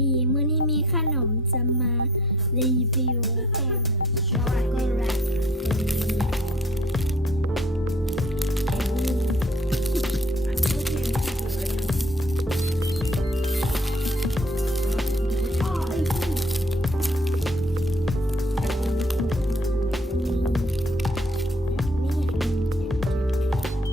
ดี มื้อนี้มีขนมจะมารีวิวเป็นช็